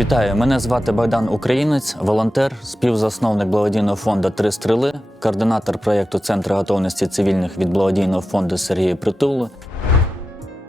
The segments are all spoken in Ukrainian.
Вітаю, мене звати Богдан Українець, волонтер, співзасновник благодійного фонду Три стріли, координатор проєкту Центру готовності цивільних від благодійного фонду Сергія Притули.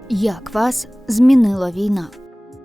Як вас змінила війна?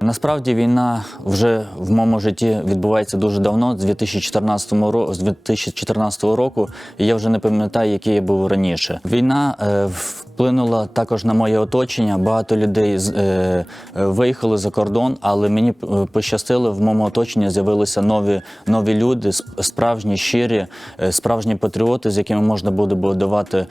Насправді війна вже в моєму житті відбувається дуже давно, з 2014 року, з 2014 року, і я вже не пам'ятаю, який я був раніше. Війна е, вплинула також на моє оточення. Багато людей е, виїхали за кордон, але мені е, пощастило, в моєму оточенні з'явилися нові, нові люди, справжні, щирі, е, справжні патріоти, з якими можна буде будувати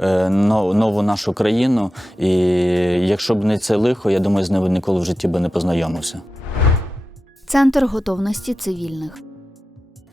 е, нову нашу країну. І якщо б не це лихо, я думаю, з ними ніколи в житті би не познайомився. Центр готовності цивільних.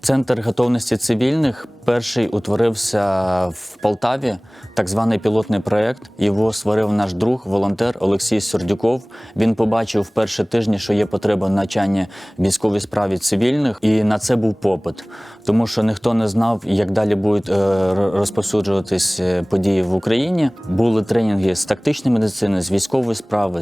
Центр готовності цивільних перший утворився в Полтаві, так званий пілотний проєкт. Його створив наш друг, волонтер Олексій Сердюков. Він побачив в перші тижні, що є потреба навчання військовій справі цивільних, і на це був попит, тому що ніхто не знав, як далі будуть е, розповсюджуватись е, події в Україні. Були тренінги з тактичної медицини, з військової справи,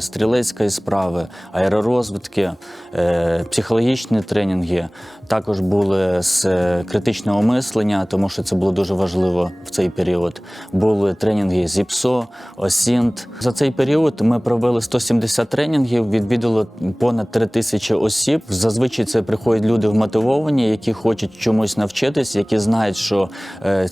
стрілецької справи, аеророзвідки, е, психологічні тренінги. Також були з е, критичного мислення, тому що це було дуже важливо в цей період. Були тренінги з ІПСО, ОСІНТ. За цей період ми провели 170 тренінгів, відвідало понад 3 тисячі осіб. Зазвичай це приходять люди вмотивовані, які хочуть чомусь навчитись, які знають, що е,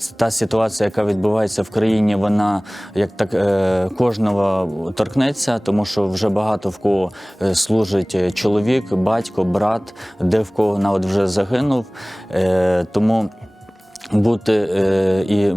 та ситуація, яка відбувається в країні, вона як так е, кожного торкнеться, тому що вже багато в кого служить чоловік, батько, брат, де в кого навіть вже загинув. Е, тому бути е, і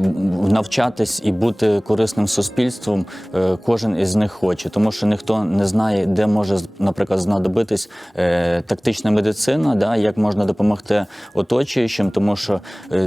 навчатись і бути корисним суспільством е, кожен із них хоче, тому що ніхто не знає, де може, наприклад, знадобитись е, тактична медицина, да, як можна допомогти оточуючим, тому що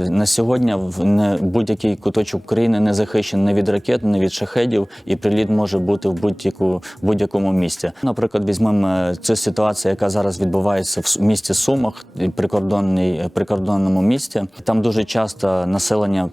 на сьогодні в не будь-який куточок України не захищений ні від ракет, ні від шахедів, і приліт може бути в будь-яку будь-якому місці. Наприклад, візьмемо цю ситуацію, яка зараз відбувається в місті Сумах, прикордонний прикордонному місті. Там дуже часто населення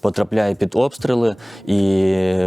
потрапляє під обстріли, і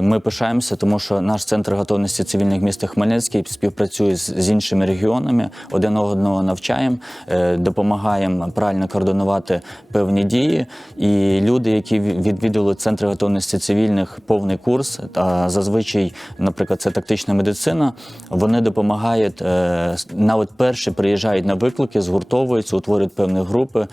ми пишаємося, тому що наш центр готовності цивільних міста Хмельницький співпрацює з, іншими регіонами, один одного навчаємо, е, допомагаємо правильно координувати певні дії. І люди, які ві- відвідували центр готовності цивільних повний курс, а зазвичай, наприклад, це тактична медицина, вони допомагають е, навіть перші приїжджають на виклики, згуртовуються, утворюють певні групи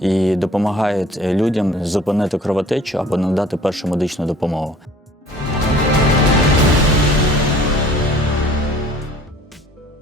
і допомагають людям зупинити кровотечу або надати першу медичну допомогу.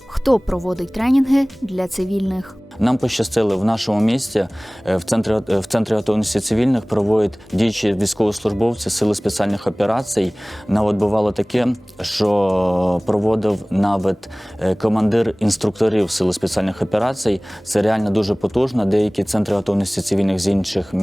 Хто проводить тренінги для цивільних? Нам пощастило в нашому місті е, в центрі е, в центрі готовності цивільних проводять діючі військовослужбовці сили спеціальних операцій. Навіть бувало таке, що проводив навіть е, командир інструкторів сили спеціальних операцій. Це реально дуже потужно. Деякі центри готовності цивільних з інших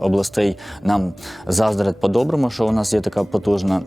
областей нам заздрять по-доброму, що у нас є така потужна.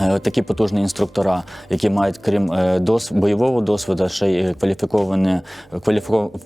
Е, Такі потужні інструктора, які мають крім е, дос, бойового досвіду, ще й кваліфіковані,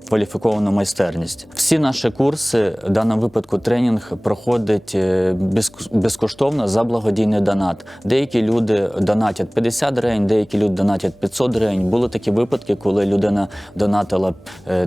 кваліфіковану майстерність. Всі наші курси, в даному випадку тренінг, проходить е, без- безкоштовно за благодійний донат. Деякі люди донатять 50 гривень, деякі люди донатять 500 гривень. Були такі випадки, коли людина донатила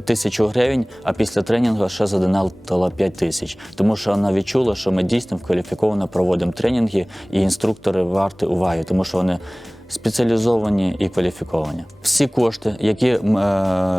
тисячу гривень, а після тренінгу ще задонатила 5 тисяч. Тому що вона відчула, що ми дійсно кваліфіковано проводимо тренінги, і інструктори варті уваги, тому що вони спеціалізовані і кваліфіковані. Всі кошти, які е,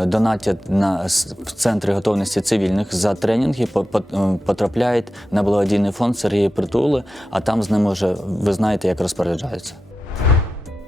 донатять на в центрі готовності цивільних за тренінги, е, потрапляють на благодійний фонд Сергія Притули, а там з ними вже ви знаєте, як розпоряджаються.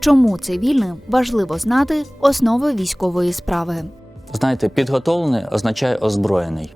Чому цивільним важливо знати основи військової справи? Знаєте, підготовлений означає озброєний.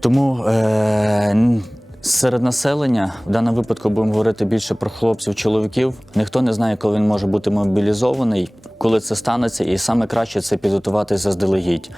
Тому е, серед населення, в даному випадку будемо говорити більше про хлопців, чоловіків, ніхто не знає, коли він може бути мобілізований, коли це станеться, і саме краще це підготувати заздалегідь.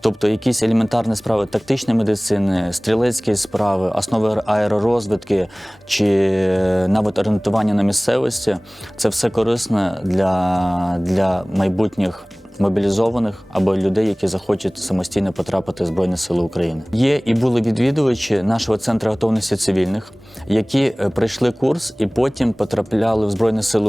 Тобто якісь елементарні справи тактичної медицини, стрілецькі справи, основи аеророзвідки чи е, навіть орієнтування на місцевості це все корисне для, для майбутніх мобілізованих або людей, які захочуть самостійно потрапити в Збройні Сили України. Є і були відвідувачі нашого центру готовності цивільних, які е, пройшли курс і потім потрапляли в Збройні Сили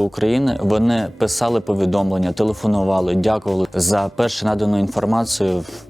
України. Вони писали повідомлення, телефонували, дякували за першу надану інформацію в,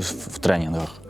в, в тренінгах.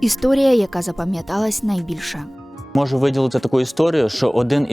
Історія, яка запам'яталась найбільше. Можу виділити таку історію, що один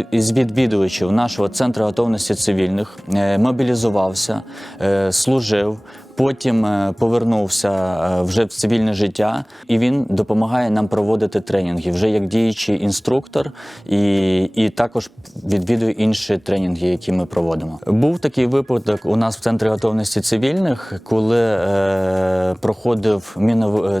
із відвідувачів нашого центру готовності цивільних е, мобілізувався, е, служив. Потім е, повернувся е, вже в цивільне життя, і він допомагає нам проводити тренінги вже як діючий інструктор, і, і також відвідує інші тренінги, які ми проводимо. Був такий випадок у нас в центрі готовності цивільних, коли е, проходив мінов... е,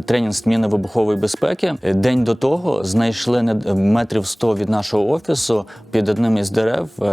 тренінг з мінно-вибухової безпеки. День до того знайшли метрів 100 від нашого офісу під одним із дерев е,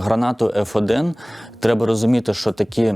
гранату F1. Треба розуміти, що такі,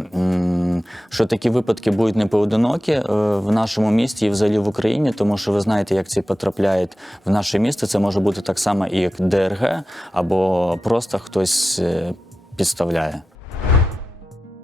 що такі випадки будуть не поодинокі е, в нашому місті і взагалі в Україні, тому що ви знаєте, як ці потрапляють в наше місто. Це може бути так само і як ДРГ, або просто хтось е, підставляє.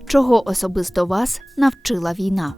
Чого особисто вас навчила війна?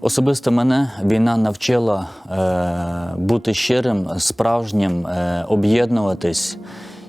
Особисто мене війна навчила е, бути щирим, справжнім, е, об'єднуватись.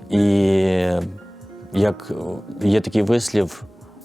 І як є такий вислів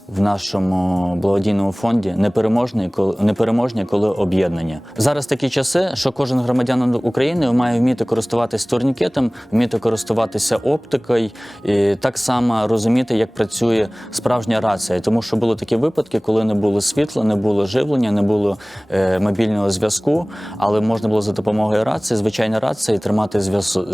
в нашому благодійному фонді, непереможні, коли непереможні, коли об'єднання. Зараз такі часи, що кожен громадянин України має вміти користуватися турнікетом, вміти користуватися оптикою, і так само розуміти, як працює справжня рація. Тому що були такі випадки, коли не було світла, не було живлення, не було е, мобільного зв'язку, але можна було за допомогою рації, звичайної рації, тримати зв'яз-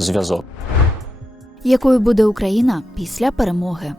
зв'язок. Якою буде Україна після перемоги?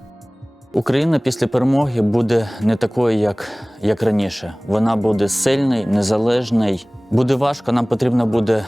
Україна після перемоги буде не такою, як, як раніше. Вона буде сильний, незалежний. Буде важко, нам потрібно буде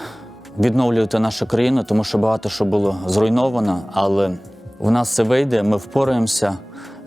відновлювати нашу країну, тому що багато що було зруйновано, але в нас це вийде, ми впораємося.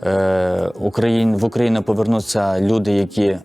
Е, Україн, в Україну повернуться люди, які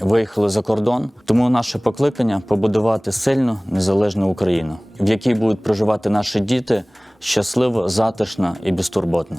виїхали за кордон. Тому наше покликання побудувати сильну незалежну Україну, в якій будуть проживати наші діти щасливо, затишно і безтурботно.